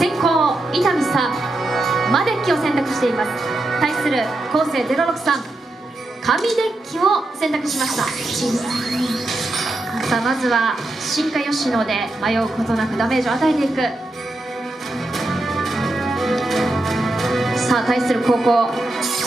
先行伊丹さん。マデッキを選択しています。対する昴生063紙デッキを選択しました。さあまずは進化吉野で迷うことなくダメージを与えていく。さあ対する高校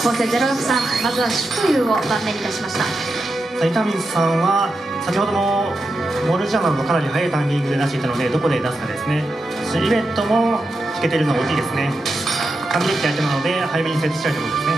昴生063まずは祝友を盤面に出しました。伊丹さんは先ほどのモルジャマンもかなり早いタイミングで出していたのでどこで出すかですね。そしてイベットも引けてるのが大きいですね。紙デッキ相手なので早めに設置したいところですね。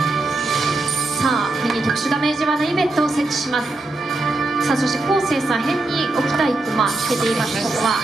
さあ辺に特殊ダメージ技イベットを設置します。さあそして昴生さん辺に置きたい駒引けています。ここは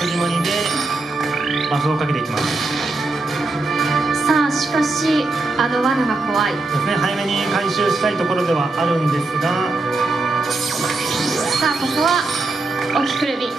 次盛りでバフをかけていきます。さあしかしあの罠が怖い。ですね。早めに回収したいところではあるんですがさあここはおきくるび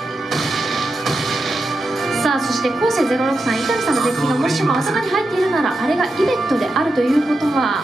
さあそして昴生06さん伊丹さんのデッキがもしも頭に入っているならあれがイベットであるということは。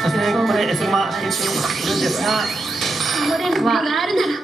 そしてここで S マ引けているんですが。守れるは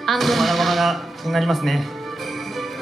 アンドロまだまだ気になりますね。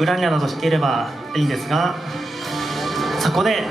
裏になど引ければいいんですが。そこで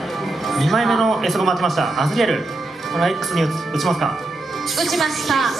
2枚目の S ゴマ来ました。アズリエル。これは X に打ちますか？打ちました。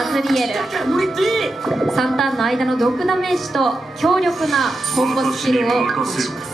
アズリエル。3ターンの間の毒ダメージと強力なコンボスキルを行使します。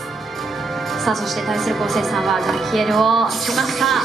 さあそして対する昴生さんはザキエルをしました。さ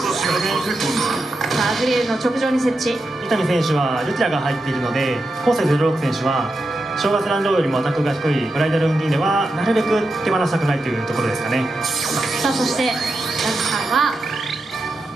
あアズリエルの直上に設置。伊丹選手はルティラが入っているので昴生06選手は正月ランドよりもアタックが低いブライダルウンディーネはなるべく手放したくないというところですかね。さあそしてラズさんは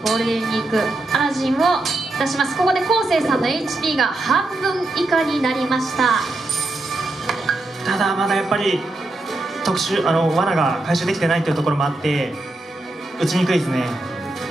ゴールデンウィークアラジンを出します。ここで昴生さんの HP が半分以下になりました。ただまだやっぱり特殊あの罠が回収できてないというところもあって打ちにくいですね。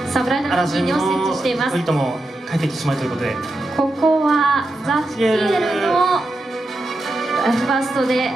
さあブライダルウンアラジンディーネを設の置しています。ウイトも帰ってきてしまうということで。ここはザフィエルのフバーストで。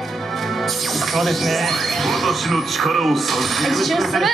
そうですね。私の力を授ける一周する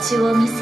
血を見せ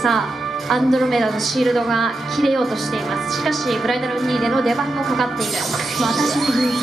さあアンドロメダのシールドが切れようとしています。しかしブライダルウンディーネの出番もかかっている私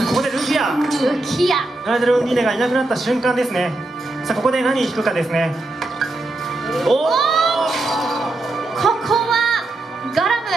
ここでルフィアウキヤブライダルウンディーネがいなくなった瞬間ですね。さあここで何引くかですね。おおここはガラム。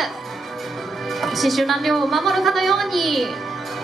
刺繍難病を守るかのように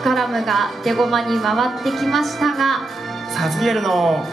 ガラムが出駒に回ってきましたが。さあアズリエルの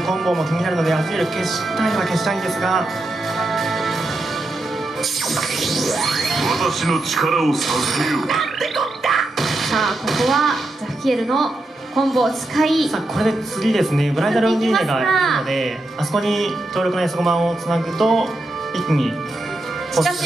コンボも気になるのでアズリエル消したいは消したいんですが。私の力を授けよう。さあここはザフキエルのコンボを使い。さあこれで次ですね。ブライダルウンディーネがいるのであそこに強力な S ゴマをつなぐと一気にしかし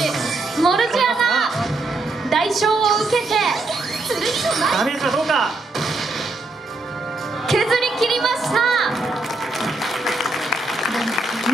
モルジアが代償を受けてダメージはどうか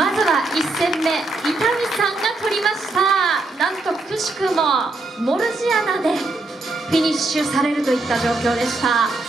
まずは1戦目伊丹さんが取りました。なんとくしくもモルジアナでフィニッシュされるといった状況でした。